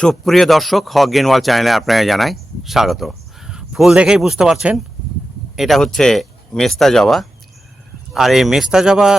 সুপ্রিয় দর্শক, হক গেনওয়াল চ্যানেলে আপনাকে জানাই স্বাগত। ফুল দেখেই বুঝতে পারছেন, এটা হচ্ছে মেস্তা জবা। আর এই মেস্তা জবা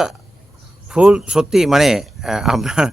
ফুল সত্যি মানে আপনার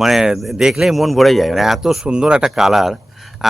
মানে দেখলেই মন ভরে যায়। মানে এত সুন্দর একটা কালার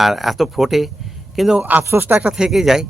আর এত ফোটে। কিন্তু আফসোসটা একটা থেকে যায়,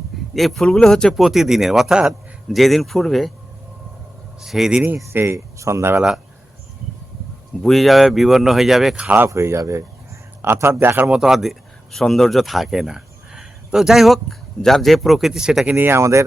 এই ফুলগুলো হচ্ছে প্রতিদিনের। অর্থাৎ যেদিন ফুটবে, সেই দিনই সেই সন্ধ্যাবেলা বুঝে যাবে, বিবর্ণ হয়ে যাবে, খারাপ হয়ে যাবে। অর্থাৎ দেখার মতো আর সৌন্দর্য থাকে না। তো যাই হোক, যার যে প্রকৃতি সেটাকে নিয়ে আমাদের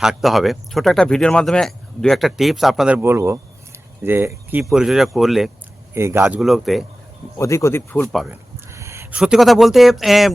থাকতে হবে। ছোট একটা ভিডিওর মাধ্যমে দু একটা টিপস আপনাদের বলব যে কি পরিচর্যা করলে এই গাছগুলোতে অধিক অধিক ফুল পাবেন। সত্যি কথা বলতে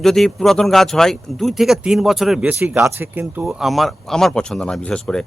যদি পুরাতন গাছ হয়, দুই থেকে তিন বছরের বেশি গাছে কিন্তু আমার আমার পছন্দ নয় বিশেষ করে।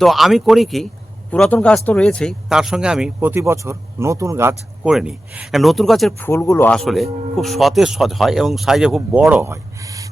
তো আমি করি কি পুরাতন গাছ তো রয়েছেই, তার সঙ্গে আমি প্রতি বছর নতুন গাছ করে নিই। আর নতুন গাছের ফুলগুলো আসলে খুব সতেজ সজ হয় এবং সাইজে খুব বড় হয়।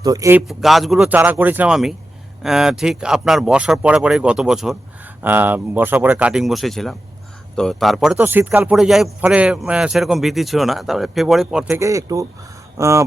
তো এই গাছগুলো চারা করেছিলাম আমি ঠিক আপনার বর্ষার পরে পরে গত বছর বর্ষার পরে কাটিং বসেছিলাম তো তারপরে তো শীতকাল পড়ে যায়, ফলে সেরকম বৃদ্ধি ছিল না। তারপরে ফেব্রুয়ারি পর থেকে একটু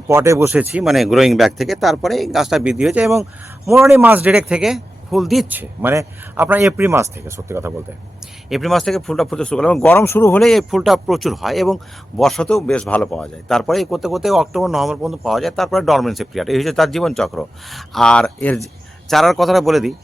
পটে বসেছি মানে গ্রোয়িং ব্যাগ থেকে। তারপরে গাছটা বৃদ্ধি হয়েছে এবং মোটামুটি মাস ডেরেক থেকে ফুল দিচ্ছে। মানে আপনার এপ্রিল মাস থেকে, সত্যি কথা বলতে। এপ্রিল মাস থেকে ফুলটা ফুটতে শুরু করে এবং গরম শুরু হলে এই ফুলটা প্রচুর হয় এবং বর্ষাতেও বেশ ভালো পাওয়া যায়। তারপরে এই করতে করতে অক্টোবর, নভেম্বর পর্যন্ত পাওয়া যায়। তারপরে ডরমেন্সি পিরিয়ড। এই হচ্ছে তার জীবনচক্র। আর এর চারার কথাটা বলে দিই।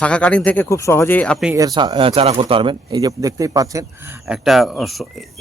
শাখা কাটিং থেকে খুব সহজেই আপনি এর চারা করতে পারবেন। এই যে দেখতেই পাচ্ছেন, একটা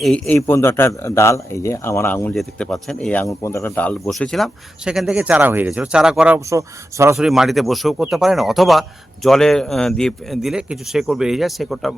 এই এই একটা ডাল, এই যে আমার আঙুল যে দেখতে পাচ্ছেন, এই আঙুল একটা ডাল বসেছিলাম, সেখান থেকে চারা হয়ে গেছিল। চারা করা অবশ্য সরাসরি মাটিতে বসেও করতে পারেন অথবা জলে দিয়ে দিলে কিছু শেকড় বেরিয়ে যায়, শেকড়টা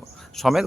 সমেত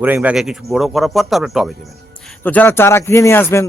গ্রোয়িং ব্যাগে কিছু বড়ো করার পর তারপরে টবে দেবেন। তো যারা চারা কিনে নিয়ে আসবেন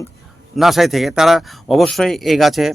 নার্সারি থেকে, তারা অবশ্যই এই গাছে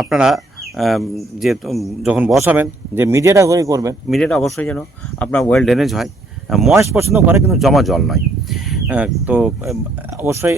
আপনারা যে যখন বসাবেন, যে মিডিয়াটা করে করবেন, মিডিয়াটা অবশ্যই যেন আপনার ওয়েল ড্রেনেজ হয়। ময়েস্ট পছন্দ করে, কিন্তু জমা জল নয়। তো অবশ্যই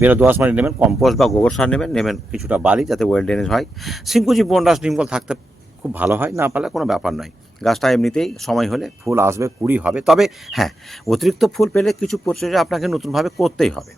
বেরো দোয়াশ মাটি নেবেন, কম্পোস্ট বা গোবর সার নেবেন নেবেন কিছুটা বালি যাতে ওয়েল ড্রেনেজ হয়। সিঙ্কুজি বন্ডাস ডিমকল থাকতে খুব ভালো হয়, না পারলে কোনো ব্যাপার নয়। গাছটা এমনিতেই সময় হলে ফুল আসবে, কুড়ি হবে। তবে হ্যাঁ অতিরিক্ত ফুল পেলে কিছু পরিচর্যা আপনাকে নতুনভাবে করতেই হবে।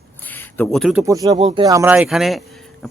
তো, অতিরিক্ত পরিচর্যা বলতে আমরা এখানে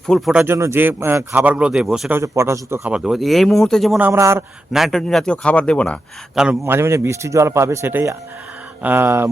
ফুল ফোটার জন্য যে খাবারগুলো দেবো, সেটা হচ্ছে পটাশযুক্ত খাবার দেবো। এই মুহূর্তে যেমন আমরা আর নাইট্রোজেন জাতীয় খাবার দেবো না, কারণ মাঝে মাঝে বৃষ্টি জল পাবে, সেটাই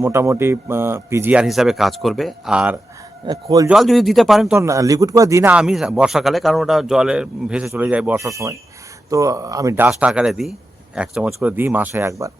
মোটামুটি পিজিআর হিসাবে কাজ করবে। আর, খোল জল যদি দিতে পারেন, তো লিকুইড করে দিই না আমি বর্ষাকালে, কারণ ওটা জলে ভেসে চলে যায় বর্ষার সময়। তো আমি ডাস্ট আকারে দিই, এক চামচ করে দিই মাসে একবার।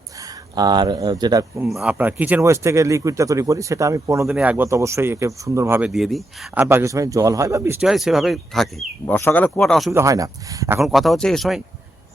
আর যেটা আপনার কিচেন ওয়েস্ট থেকে লিকুইডটা তৈরি করি, সেটা আমি পনেরো দিনে একবার তো অবশ্যই একে সুন্দরভাবে দিয়ে দিই। আর বাকি সময় জল হয় বা বৃষ্টি হয়, সেভাবে থাকে। বর্ষাকালে খুব একটা অসুবিধা হয় না। এখন কথা হচ্ছে এই সময়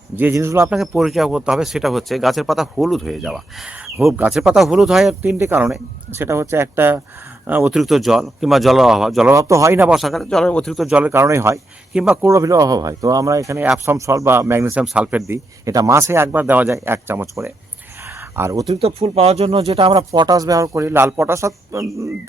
যে জিনিসগুলো আপনাকে পরিচয় করতে হবে, সেটা হচ্ছে গাছের পাতা হলুদ হয়ে যাওয়া। হো- গাছের পাতা হলুদ হয় তিনটে কারণে। সেটা হচ্ছে একটা অতিরিক্ত জল কিংবা জলের অভাব। জল অভাব তো হয় না বর্ষাকালে, জলের অতিরিক্ত জলের কারণেই হয়, কিংবা ক্লোরোফিলের অভাব হয়। তো আমরা এখানে অ্যাপসাম সল্ট বা ম্যাগনেসিয়াম সালফেট দিই। এটা মাসে একবার দেওয়া যায় এক চামচ করে। আর অতিরিক্ত ফুল পাওয়ার জন্য যেটা আমরা পটাশ ব্যবহার করি, লাল পটাশ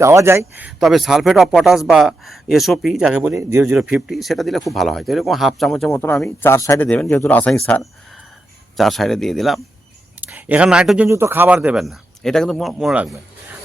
দেওয়া যায়। তবে সালফেট অফ পটাশ বা এসওপি যাকে বলি, জিরো জিরো ফিফটি, সেটা দিলে খুব ভালো হয়। তো এরকম হাফ চামচের মতন আমি চার সাইডে দেবেন, যেহেতু রাসায়নিক সার, চার সাইডে দিয়ে দিলাম। এখানে নাইট্রোজেনযুক্ত খাবার দেবেন না, এটা কিন্তু মনে রাখবেন।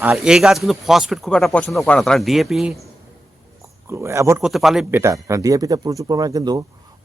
আর এই গাছ কিন্তু ফসফেট খুব একটা পছন্দ করে না, তারা ডিএপি অ্যাভয়েড করতে পারলে বেটার কারণ ডিএপিতে প্রচুর পরিমাণে কিন্তু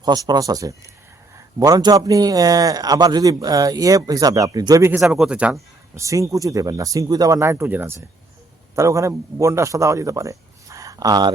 ফসফরাস আছে। বরঞ্চ আপনি আবার যদি ইয়ে হিসাবে আপনি, জৈবিক হিসাবে করতে চান, সিংকুচি দেবেন না। সিংকুচিতে আবার নাইট্রোজেন আছে। তাহলে ওখানে বনডাসটা দেওয়া যেতে পারে। আর,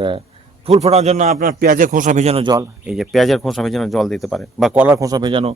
ফুল ফোটার জন্য আপনার পেঁয়াজের খোসা ভেজানো জল, এই যে পেঁয়াজের খোসা ভেজানো জল দিতে পারেন বা কলার খোসা ভেজানো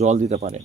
জল দিতে পারেন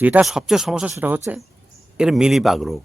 যেটা সবচেয়ে সমস্যা সেটা হচ্ছে এর মিলিবাগ রোগ।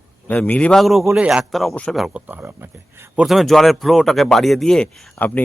মিলিবাগ রোগ হলে একতারা অবশ্যই ব্যবহার করতে হবে আপনাকে। প্রথমে জলের ফ্লোটাকে বাড়িয়ে দিয়ে আপনি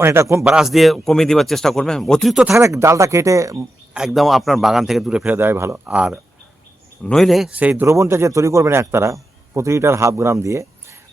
অনেকটা কম ব্রাশ দিয়ে কমিয়ে দেওয়ার চেষ্টা করবেন অতিরিক্ত থাকলে ডালটা কেটে একদম আপনার বাগান থেকে দূরে ফেলে দেওয়াই ভালো। আর নইলে সেই দ্রবণটা যে তৈরি করবেন একতারা, প্রতি লিটার হাফ গ্রাম দিয়ে,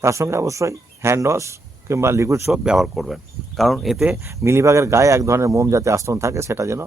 তার সঙ্গে অবশ্যই হ্যান্ড ওয়াশ কিংবা লিকুইড সোপ ব্যবহার করবেন। কারণ এতে মিলিবাগের গায়ে এক ধরনের মোম যাতে আস্তন থাকে, সেটা যেন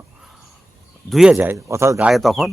ধুয়ে যায়, অর্থাৎ গায়ে তখন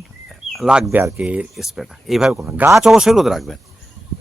লাগবে আর কি স্প্রেটা এইভাবে করবেন। গাছ অবশ্যই রোদ রাখবেন।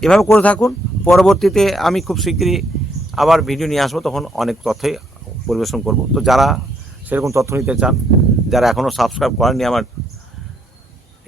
এভাবে করে থাকুন। পরবর্তীতে আমি খুব শীঘ্রই আবার ভিডিও নিয়ে আসব। তখন অনেক তথ্যই পরিবেশন করব। তো যারা সেরকম তথ্য নিতে চান, যারা এখনও সাবস্ক্রাইব করেননি আমার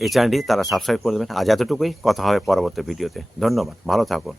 এই চ্যানেলটি, তারা সাবস্ক্রাইব করে দেবেন। আজ এতটুকুই, কথা হবে পরবর্তী ভিডিওতে। ধন্যবাদ, ভালো থাকুন।